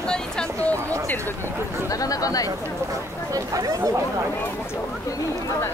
んなにちゃんと持ってる時に来るのなかなかないですよ。まだ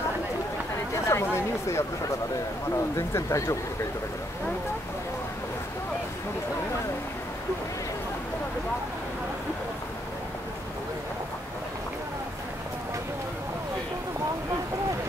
されてない。ニュースやってたからね、まだ全然大丈夫とか言ってたから。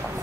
も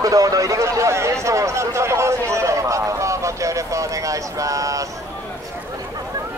鳥ヶ淵緑道の入り口はゲストを進んだところにございます。ご協力お願いします。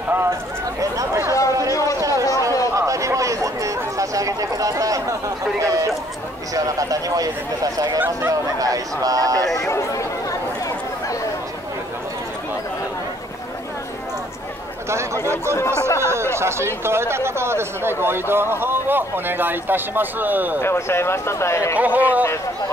あえナムシはご利用者の方にも譲って差し上げてください後ろの方にも譲って差し上げます。ようお願いし大変ご協力ます。写真撮られた方はです。ねご移動の方をお願いいたします。おっしゃいました大変後方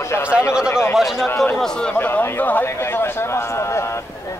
たくさんの方がお待ちになっております。まだどんどん入っていらっしゃいますので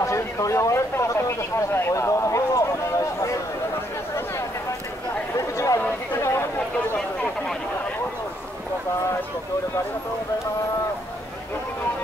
写真撮り終わった方はですねご移動の方をお願いします出口は右側になっておりますご協力ありがとうございます。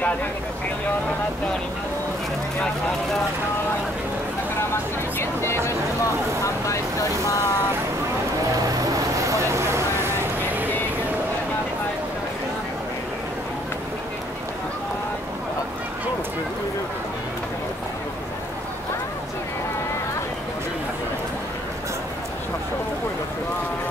左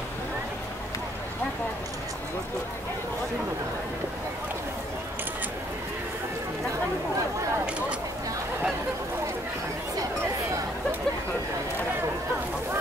側通行でご協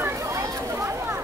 力お願いしております。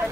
こ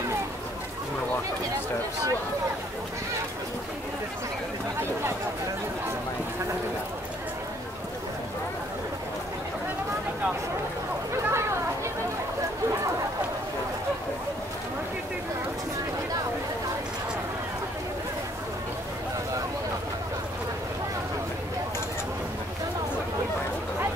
っ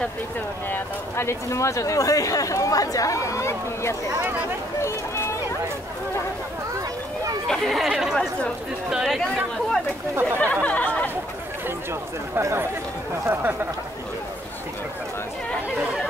ちゃんっていつもね、あの、荒地の魔女で。おばあちゃん。やってる。魔女、ずっと荒地の魔女。怖いの来るあ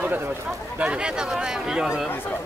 りがとうございます。いけますですか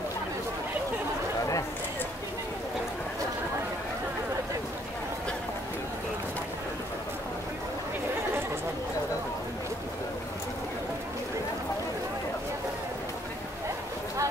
あ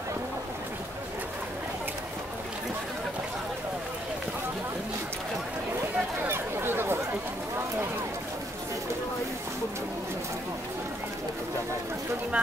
撮ります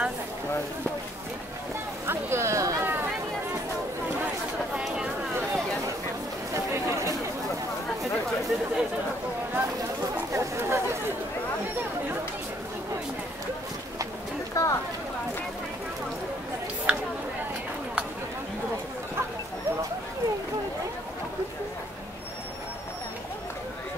あっくん。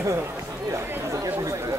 yeah.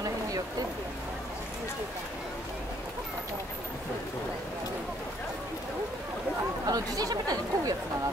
あの辺に寄ってあの自転車みたいに漕ぐやつ。だな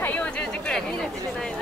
火曜10時くらいに寝てない。な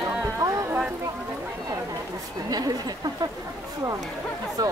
そう。